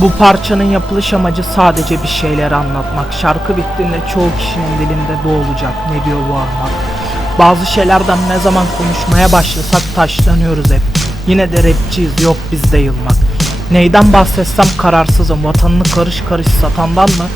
Bu parçanın yapılış amacı sadece bir şeyleri anlatmak. Şarkı bittiğinde çoğu kişinin dilinde bu olacak. Ne diyor bu anlat? Bazı şeylerden ne zaman konuşmaya başlasak taşlanıyoruz hep. Yine de rapçiyiz yok bizde yılmak. Neyden bahsetsem kararsızım. Vatanını karış karış satandan mı?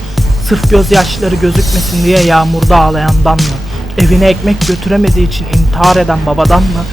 Sırf gözyaşları gözükmesin diye yağmurda ağlayandan mı? Evine ekmek götüremediği için intihar eden babadan mı?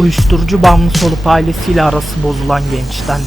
Uyuşturucu bağımlısı olup ailesiyle arası bozulan gençten?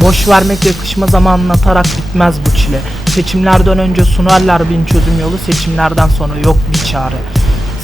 Boş vermek yakışmaz ama anlatarak bitmez bu çile. Seçimlerden önce sunarlar bin çözüm yolu, seçimlerden sonra yok bir çare.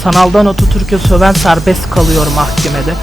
Sanaldan Atatürk'e söven serbest kalıyor mahkemede.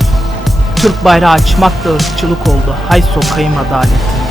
Türk bayrağı açmak da ırkçılık oldu. Hay sokayım adaletini.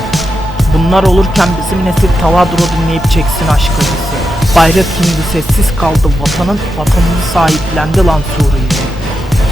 Bunlar olurken bizim nesil tavadro dinleyip çeksin aşk acısı. Bayrak indi sessiz kaldı vatanın, vatanını sahiplendi lan Suriye.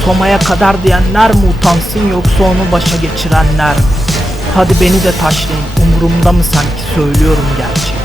Soma'ya kadar diyenler mi utansın yoksa onu başa geçirenler mi? Hadi beni de taşlayın umurumda mı sanki söylüyorum gerçeği.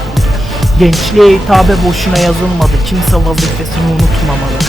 Gençliğe hitabe boşuna yazılmadı kimse vazifesini unutmamalı.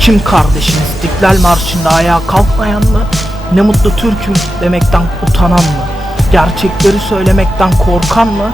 Kim kardeşin İstiklal Marşı'nda ayağa kalkmayan mı? Ne mutlu Türk'üm demekten utanan mı? Gerçekleri söylemekten korkan mı?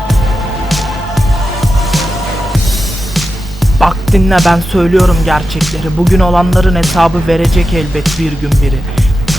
Dinle ben söylüyorum gerçekleri. Bugün olanların hesabı verecek elbet bir gün biri.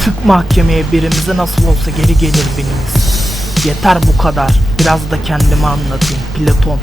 Tık mahkemeye birimize nasıl olsa geri gelir birimiz. Yeter bu kadar. Biraz da kendimi anlatayım. Platon.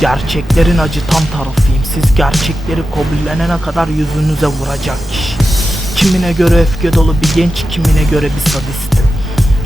Gerçeklerin acıtan tarafıyım. Siz gerçekleri kabullenene kadar yüzünüze vuracak kişi. Kimine göre öfke dolu bir genç, kimine göre bir sadistim.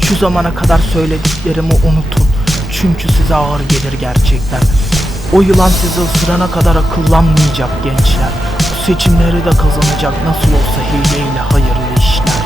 Şu zamana kadar söylediklerimi unutun. Çünkü size ağır gelir gerçekten. O yılan sizi ısırana kadar akıllanmayacak gençler. Bu seçimleri de kazanacak nasıl olsa hileyle hayırlı işler.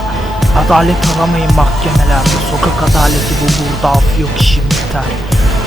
Adalet aramayın mahkemelerde, sokak adaleti bu burada af yok işim biter.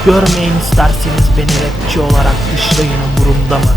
Görmeyin isterseniz beni rapçi olarak dışlayın umurumda mı?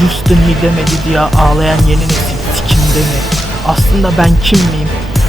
Houston iyi demedi diye ağlayan yeni nesil sikimde mi? Aslında ben kim miyim?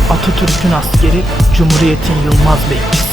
Atatürk'ün askeri, Cumhuriyet'in Yılmaz bekçisi.